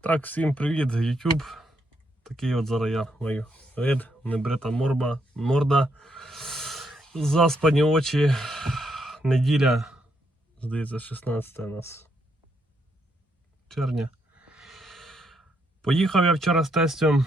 Так, всім привіт, YouTube. Такий от зараз я маю вид, небрита морба, морда, заспані очі. Неділя, здається, 16 у нас червня. Поїхав я вчора з тестем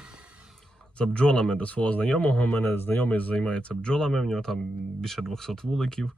за бджолами до свого знайомого. У мене знайомий займається бджолами, в нього там більше 200 вуликів.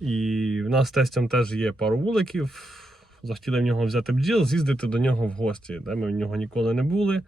І в нас з тестем теж є пару вуликів. Захотіли в нього взяти бджіл, з'їздити до нього в гості, де ми в нього ніколи не були.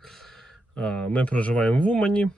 Ми проживаємо в Умані.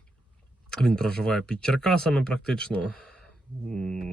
Він проживає під Черкасами практично.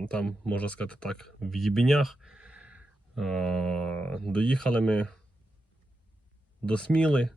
Там, можна сказати так, в Єбінях. Доїхали ми до Сміли.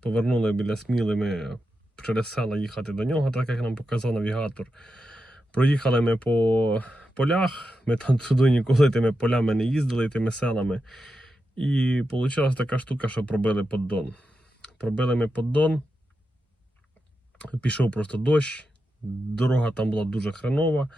Повернули біля Сміли ми через села їхати до нього, так як нам показав навігатор. Проїхали ми по полях. Ми там туди ніколи тими полями не їздили, тими селами. І вийшла така штука, що пробили поддон. Пробили ми поддон. Пішов просто дощ. Дорога там була дуже хренова.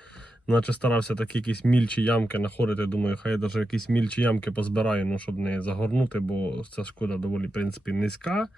Наче старався такі якісь мільчі ямки знаходити. Думаю, хай я навіть якісь мільчі ямки позбираю, ну, щоб не загорнути, бо ця шкода доволі в принципі, низька.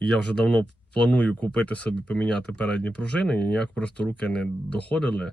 Я вже давно планую купити собі поміняти передні пружини, і ніяк просто руки не доходили.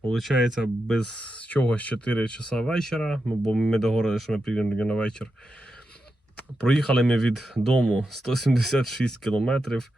Получається, без чогось 4 часа вечора, ну, бо ми договорили, що ми приїдемо на вечір. Проїхали ми від дому 176 кілометрів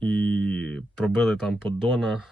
і пробили там поддона.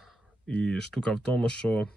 І штука в тому, що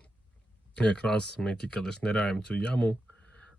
якраз ми тільки лише ниряємо цю яму,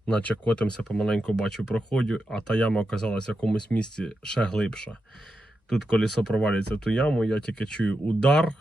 наче котимося помаленьку бачу проходю, а та яма оказалась в якомусь місці ще глибша. Тут колесо провалюється в ту яму, я тільки чую удар.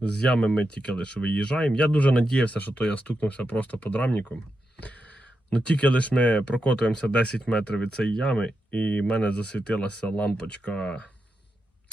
З ями ми тільки лише виїжджаємо. Я дуже надіявся, що то я стукнувся просто подрамником. Ну тільки лише ми прокотуємося 10 метрів від цієї ями, і в мене засвітилася лампочка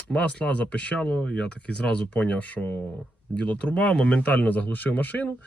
масла, запищало. Я такий зразу зрозумів, що діло труба, моментально заглушив машину.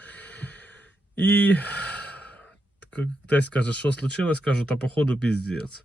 І десь каже, що случилось, кажу, та походу піздець.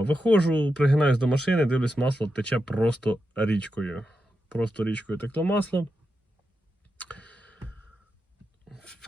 Виходжу, пригинаюсь до машини, дивлюсь, масло тече просто річкою. Просто річкою текло масло.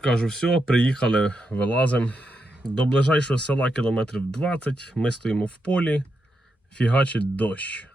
Кажу, все, приїхали, вилазимо. До ближайшого села кілометрів 20. Ми стоїмо в полі, фігачить дощ.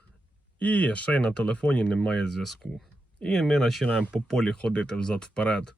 І ще й на телефоні немає зв'язку. І ми починаємо по полі ходити взад-вперед,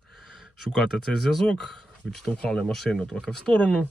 шукати цей зв'язок. Відштовхали машину трохи в сторону.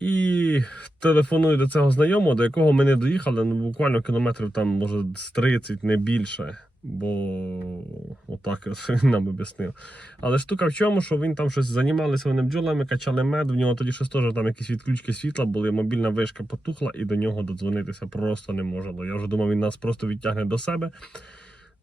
І телефоную до цього знайомого, до якого ми не доїхали, ну буквально кілометрів там, може, з 30, не більше. Бо отак він нам об'яснив. Але штука в чому, що він там щось займалися вони бджолами, качали мед, в нього тоді щось теж там якісь відключки світла були, мобільна вишка потухла і до нього додзвонитися просто не можна. Я вже думав, він нас просто відтягне до себе.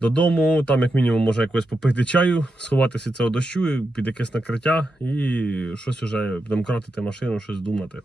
Додому, там, як мінімум, може якось попити чаю, сховатися цього дощу, під якесь накриття і щось уже домкратити машину, щось думати.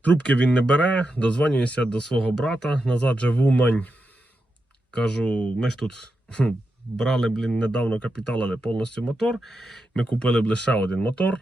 Трубки він не бере, дозвонююся до свого брата назад же в Умань. Кажу, ми ж тут брали, блін, недавно капіталили повністю мотор. Ми купили б лише один мотор.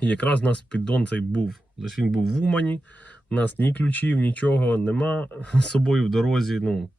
І якраз у нас піддон цей був. Лише він був в Умані. У нас ні ключів, нічого нема з собою в дорозі. Ну,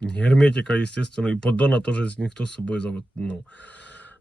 герметика, звісно, і поддона теж ніхто з собою ну,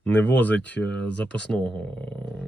не возить е, запасного.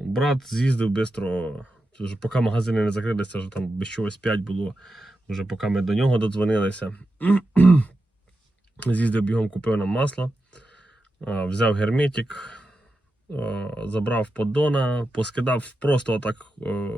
Брат з'їздив швидко, поки магазини не закрилися, вже там без чогось 5 було, вже поки ми до нього додзвонилися. З'їздив бігом, купив нам масло, взяв герметик, забрав поддона, поскидав просто отак е,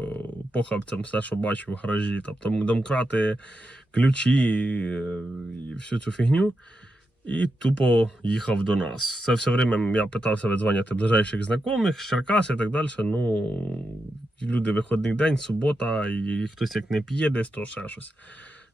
похабцям все, що бачив в гаражі. Тобто домкрати, ключі е, і всю цю фігню. І тупо їхав до нас. Це все время я питався видзвоняти ближайших знайомих, Черкас і так далі. Ну, люди виходний день, субота, і хтось як не п'є десь, то ще щось.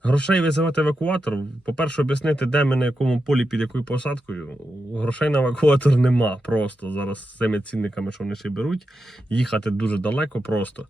Грошей визивати евакуатор. По-перше, об'яснити, де ми на якому полі під якою посадкою. Грошей на евакуатор нема просто. Зараз з цими цінниками, що вони ще беруть, їхати дуже далеко просто.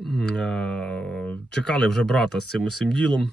Е, Чекали вже брата з цим усім ділом.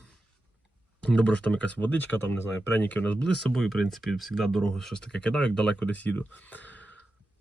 Добре, що там якась водичка, там не знаю, пряники у нас були з собою, в принципі, завжди дорогу щось таке кидав, як далеко десь їду.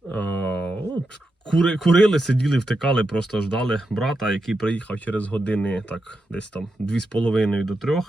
От, кури, курили, сиділи, втикали, просто ждали брата, який приїхав через години, так, десь там 2,5 до 3.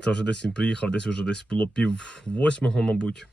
Це вже десь він приїхав, десь вже десь було пів восьмого, мабуть.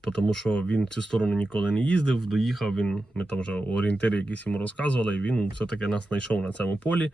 Тому що він цю сторону ніколи не їздив, доїхав він, ми там вже орієнтири якісь йому розказували, і він все-таки нас знайшов на цьому полі.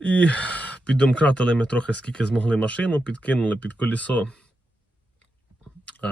І піддомкратили ми трохи скільки змогли машину, підкинули під колесо а,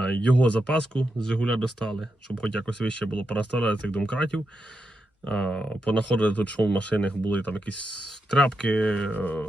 його запаску з Жигуля достали, щоб хоч якось вище було понаставляли цих домкратів. Понаходили тут, що в машинах були там якісь тряпки. е,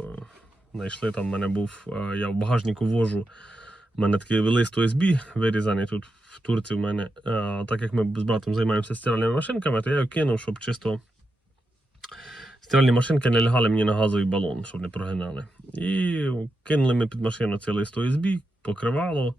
Знайшли там, мене був, е, я в багажнику вожу. У мене такий лист USB вирізаний тут в Турції в мене. Так як ми з братом займаємося стиральними машинками, то я його кинув, щоб чисто стиральні машинки не лягали мені на газовий балон, щоб не прогинали. І кинули ми під машину цей лист USB, покривало.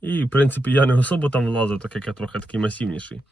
І, в принципі, я не особо там влазив, так як я трохи такий масивніший.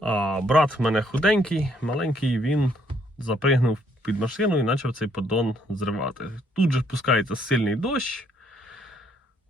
А брат в мене худенький, маленький, він запригнув під машину і почав цей поддон зривати. Тут же пускається сильний дощ.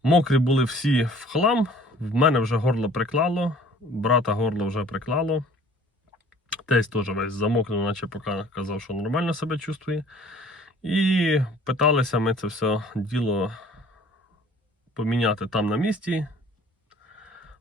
Мокрі були всі в хлам. В мене вже горло приклало, брата горло вже приклало. Тесть теж весь замокнув, наче поки казав, що нормально себе чувствує. І питалися ми це все діло поміняти там на місці.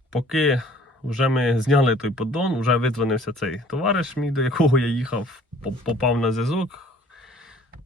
Поки вже ми зняли той поддон, вже видзвонився цей товариш мій, до якого я їхав, попав на зв'язок,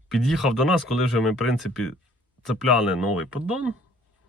під'їхав до нас, коли вже ми, в принципі, цепляли новий поддон.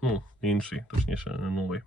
Ну, інший, точніше, не новий.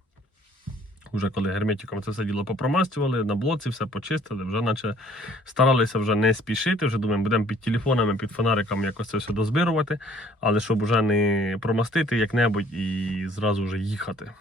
Вже коли герметиком це все діло попромастювали, на блоці все почистили, вже наче старалися вже не спішити, вже думаємо, будемо під телефонами, під фонариками якось це все дозбирувати, але щоб вже не промастити як-небудь і зразу вже їхати.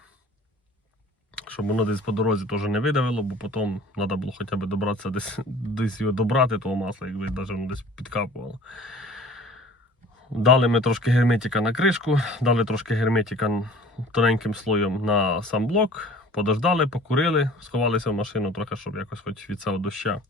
Щоб воно десь по дорозі теж не видавило, бо потім треба було хоча б добратися десь, десь його добрати, того масла, якби навіть воно десь підкапувало. Дали ми трошки герметика на кришку, дали трошки герметика тоненьким слоєм на сам блок, подождали, покурили, сховалися в машину трохи, щоб якось хоч від цього доща.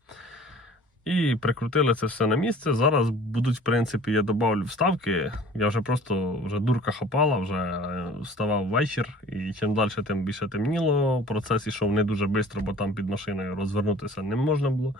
І прикрутили це все на місце. Зараз будуть, в принципі, я додавлю вставки. Я вже просто вже дурка хапала, вже е, вставав вечір, і чим далі, тим більше темніло. Процес ішов не дуже швидко, бо там під машиною розвернутися не можна було.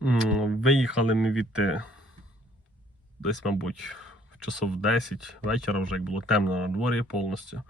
Виїхали ми від десь, мабуть, в часов 10 вечора, вже як було темно на дворі повністю.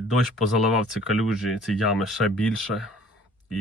Дощ позаливав ці калюжі, ці ями ще більше. І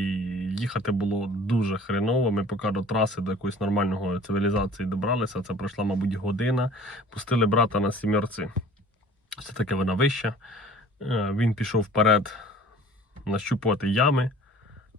їхати було дуже хреново. Ми поки до траси, до якоїсь нормальної цивілізації добралися. Це пройшла, мабуть, година. Пустили брата на сімерці. Все таки вона вища. Е, Він пішов вперед нащупувати ями,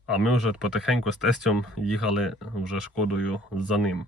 а ми вже потихеньку з тестем їхали вже шкодою за ним.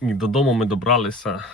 І додому ми добралися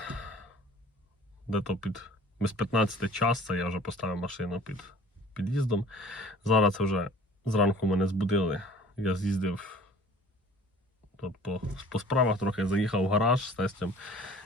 де-то під без 15 час. Це я вже поставив машину під під'їздом. Зараз вже зранку мене збудили. Я з'їздив тут по, по справах трохи, заїхав в гараж з тестем.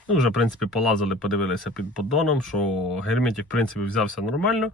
Ну, вже, в принципі, полазили, подивилися під поддоном, що герметик, в принципі, взявся нормально.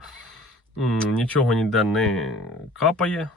Нічого ніде не капає.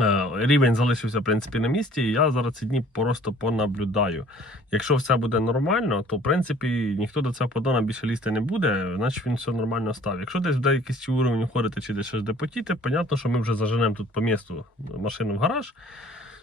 Е, Рівень залишився в принципі на місці, і я зараз ці дні просто понаблюдаю. Якщо все буде нормально, то в принципі ніхто до цього подона більше лізти не буде, значить він все нормально став. Якщо десь буде якийсь уровень уходити чи десь щось де потіти, понятно, що ми вже заженемо тут по місту машину в гараж.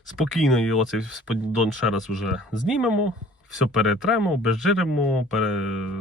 Спокійно його цей поддон ще раз вже знімемо, все перетремо, обезжиримо, пере...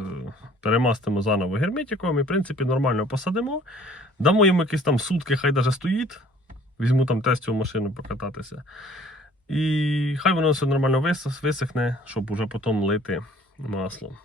перемастимо заново герметиком і, в принципі, нормально посадимо. Дамо йому якісь там сутки, хай даже стоїть. Візьму там тестову машину покататися. І хай воно все нормально вис- висохне, щоб уже потім лити масло.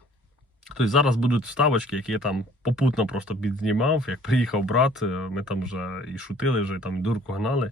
Тобто зараз будуть вставочки, які я там попутно просто підзнімав. Як приїхав брат, е, ми там вже і шутили, вже і там дурку гнали.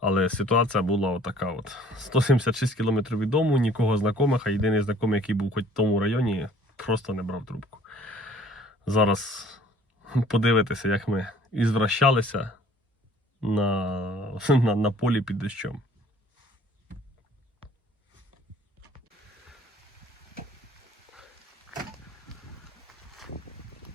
Але ситуація була отака: от. 176 км від дому, нікого знайомих, а єдиний знайомий, який був хоч в тому районі, просто не брав трубку. Зараз подивитися, як ми і звращалися на, на, на полі під дощом.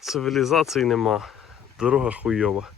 Цивілізації нема. Дорога хуйова.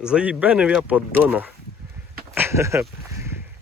Заїбенив я поддона.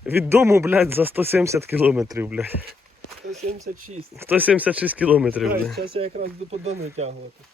Від дому, блядь, за 170 кілометрів, блядь. 176. 176 кілометрів, блядь. Зараз я якраз до подону витягувати.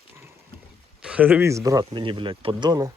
Перевіз брат мені, блядь, поддона.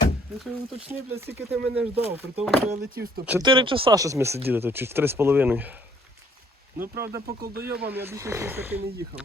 Ну що уточни, блядь, скільки ти мене ждав, при тому, що я летів 150. Чотири часа щось ми сиділи тут, чи три з половиною. Ну правда по колдойобам я більше 60 не їхав.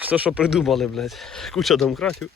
Все, що придумали, блядь. Куча домкратів.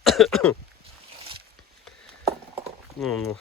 ну, ну.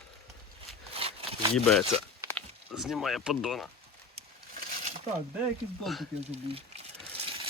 Їбеться. Знімає поддона. Так, деякі болтики забув.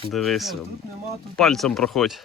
Дивись. О, тут нема, тут Пальцем проходь.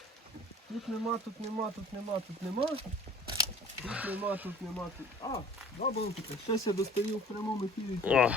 Тут нема, тут нема, тут нема, тут нема. Тут нема, тут нема, тут. А, два болтика. Щось я достаю в прямому ефірі. О.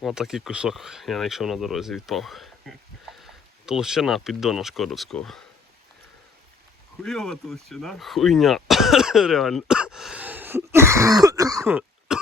Отакий кусок я знайшов на дорозі відпав. Толщина піддона Шкодовського. Хуйова толщина. Хуйня. Реально.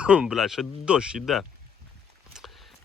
Блядь, ще дощ іде.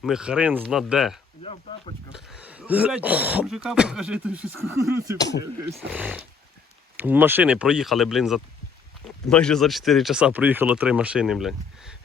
Ми хрен зна де. Я в тапочках. Ну, Блять, мужика покажи, той що з кукурудзи появився. Машини проїхали, блін, за майже за 4 часа проїхало три машини, блін.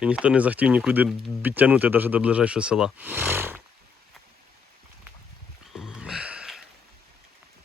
І ніхто не захотів нікуди підтягнути навіть до ближайшого села.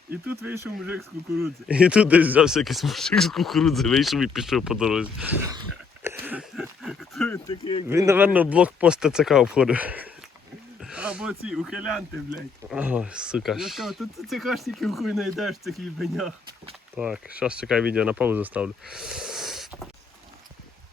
І тут вийшов мужик з кукурудзи. І тут десь взявся якийсь мужик з кукурудзи, вийшов і пішов по дорозі. Хто він такий, Він, напевно, блокпост ТЦК обходив. Або ці ухилянти, блядь. Ой, сука. Я сказав, тут ти цикашників хуй знайдеш в цих їбенях. Так, зараз чекай відео на паузу ставлю.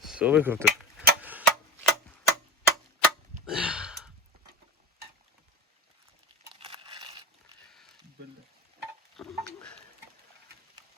Все, викрутив.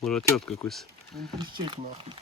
Може отвертку якусь. Він тріщить нахуй.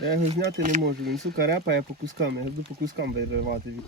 Я його зняти не можу, він сука репає по кускам, я буду по кускам виривати від.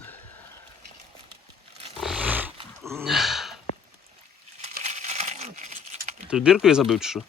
Ти в дирку я забив чи що?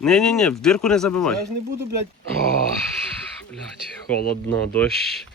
Ні, ні, ні, в дирку не забивай. Я ж не буду, блядь, Ох, блядь, холодно, дощ.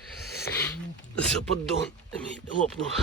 Все, поддон мій лопнув.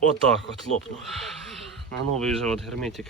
Отак от лопнув. А новий же от герметик.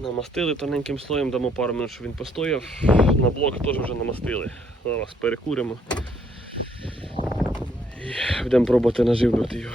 Намастили тоненьким слоєм, дамо пару минут, щоб він постояв. На блок теж вже намастили. Зараз перекуримо. І будемо пробувати наживлювати його.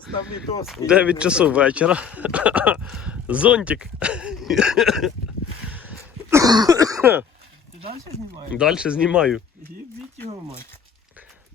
Ставлі доски. 9 часов вечора. Зонтик. Ти далі знімаєш? Далі знімаю. Їбіть його, мать.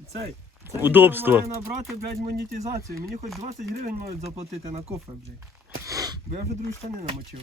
Цей. Це Удобство. має набрати, блядь, монетизацію. Мені хоч 20 гривень мають заплатити на кофе, блядь. Бо я вже другі штани намочив.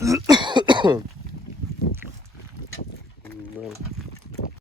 Да.